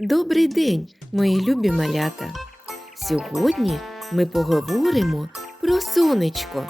Добрий день, мої любі малята. Сьогодні ми поговоримо про сонечко.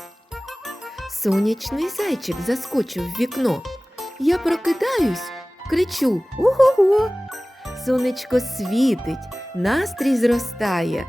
Сонячний зайчик заскочив в вікно. Я прокидаюсь, кричу Ого-го! Сонечко світить, настрій зростає.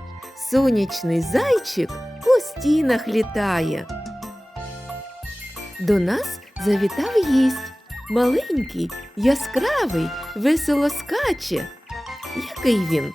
Сонячний зайчик по стінах літає. До нас завітав гість. Маленький, яскравий, весело скаче. Який він?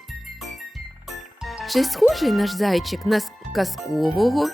Чи схожий наш зайчик на казкового,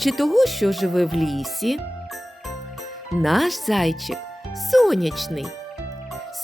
чи того, що живе в лісі? Наш зайчик сонячний.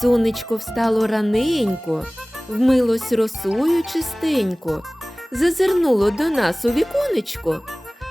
Сонечко встало раненько, вмилось росою чистенько, зазирнуло до нас у віконечко,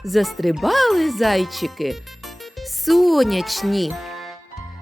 застрибали зайчики сонячні.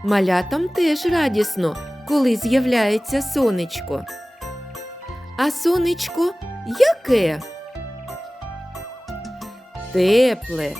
Малятам теж радісно, коли з'являється сонечко. А сонечко яке? Тепле,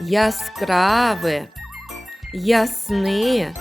яскраве, ясне,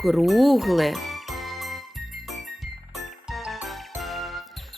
кругле,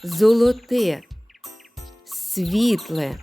золоте, світле,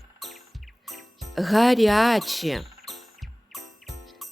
гаряче,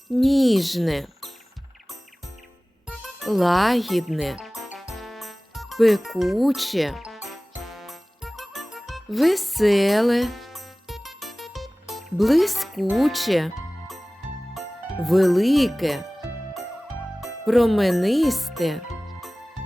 ніжне, лагідне, пекуче, веселе, блискуче, велике, променисте,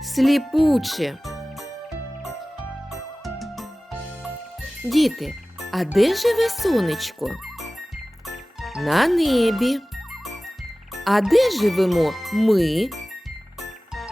сліпуче. Діти, а де живе сонечко? На небі. А де живемо ми?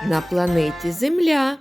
На планеті Земля.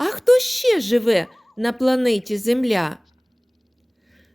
А хто ще живе на планеті Земля?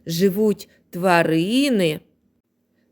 Живуть тварини,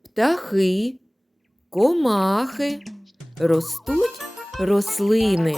птахи, комахи, ростуть рослини.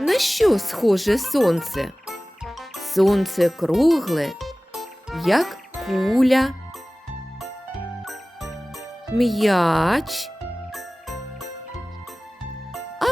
На що схоже сонце? Сонце кругле, як куля м'яч,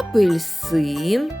апельсин,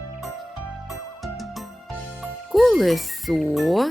колесо,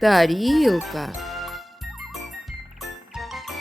тарілка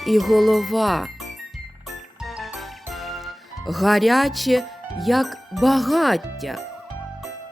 і голова. Гаряче, як багаття,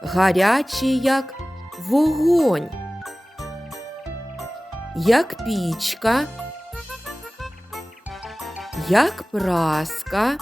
гаряче, як вогонь, як пічка. Як праска,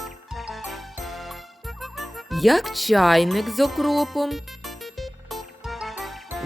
як чайник з окропом,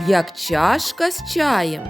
як чашка з чаєм.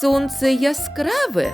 Сонце яскраве,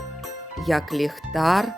як ліхтар,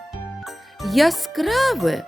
яскраве,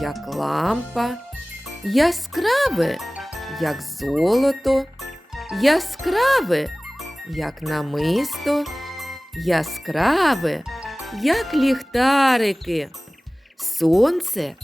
як лампа, яскраве, як золото, яскраве, як намисто, яскраве як ліхтарики. Сонце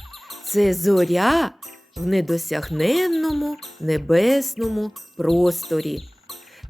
це зоря в недосягненному небесному просторі.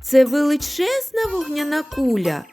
Це величезна вогняна куля,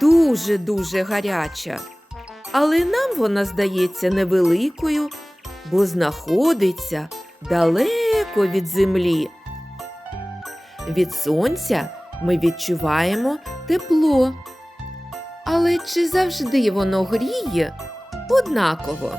дуже-дуже гаряча. Але нам вона здається невеликою, бо знаходиться далеко від землі. Від сонця ми відчуваємо тепло. Але чи завжди воно гріє однаково?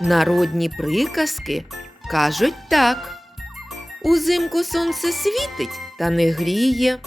Народні приказки кажуть так. Узимку сонце світить та не гріє.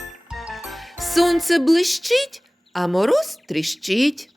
Сонце блищить, а мороз тріщить.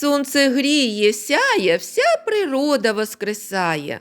Сонце гріє, сяє, вся природа воскресає.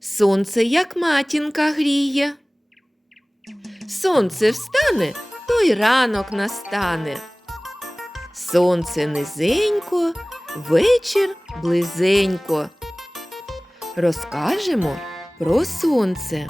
Сонце, як матінка гріє. Сонце встане, то й ранок настане. Сонце низенько, вечір близенько. Розкажемо про сонце.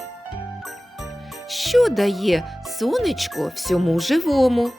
Що дає сонечко всьому живому?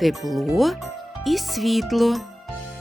Тепло і світло.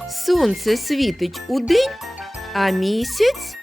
Сонце світить удень, а місяць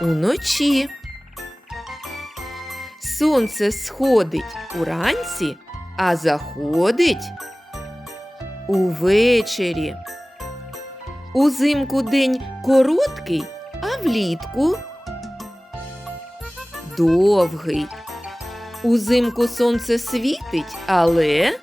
уночі. Сонце сходить уранці, а заходить увечері. Узимку день короткий, а влітку довгий. Узимку сонце світить, але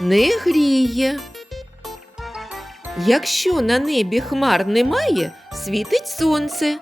не гріє. Якщо на небі хмар немає, світить сонце.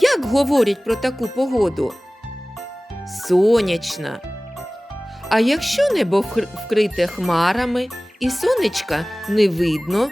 Як говорять про таку погоду? Сонячна. А якщо небо вкрите хмарами і сонечка не видно,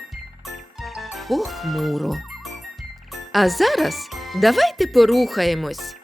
похмуро. А зараз давайте порухаємось.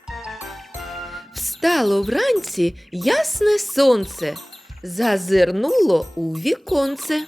Встало вранці ясне сонце, зазирнуло у віконце.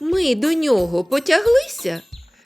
Ми до нього потяглися,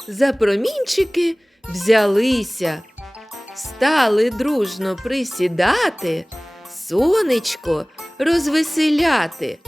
за промінчики взялися, стали дружно присідати, сонечко розвеселяти.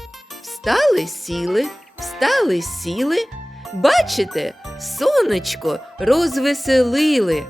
Встали сіли, встали сіли, бачите, сонечко розвеселили.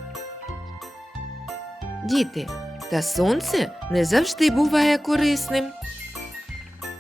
Діти, та сонце не завжди буває корисним.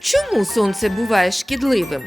Чому сонце буває шкідливим?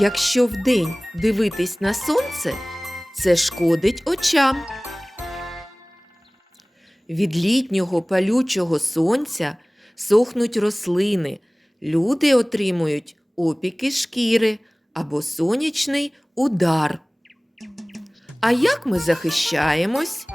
Якщо вдень дивитись на сонце, це шкодить очам. Від літнього палючого сонця сохнуть рослини, люди отримують опіки шкіри або сонячний удар. А як ми захищаємось?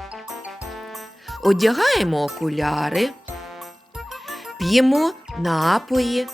Одягаємо окуляри, п'ємо напої,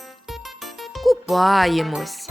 купаємось.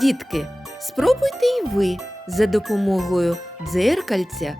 Дітки, спробуйте і ви за допомогою дзеркальця,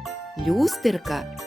люстерка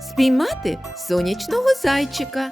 спіймати сонячного зайчика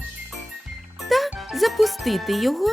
та запустити його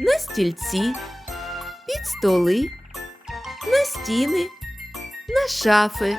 на стільці, під столи, на стіни, на шафи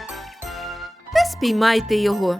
та спіймайте його.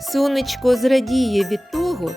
Сонечко зрадіє від того,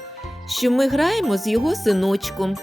що ми граємо з його синочком,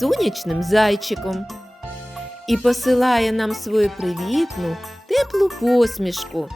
сонячним зайчиком, і посилає нам свою привітну, теплу посмішку.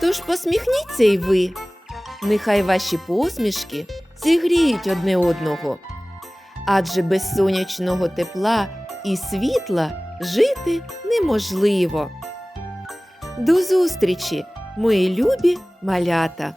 Тож посміхніться й ви. Нехай ваші посмішки зігріють одне одного. Адже без сонячного тепла і світла жити неможливо. До зустрічі, мої любі малята!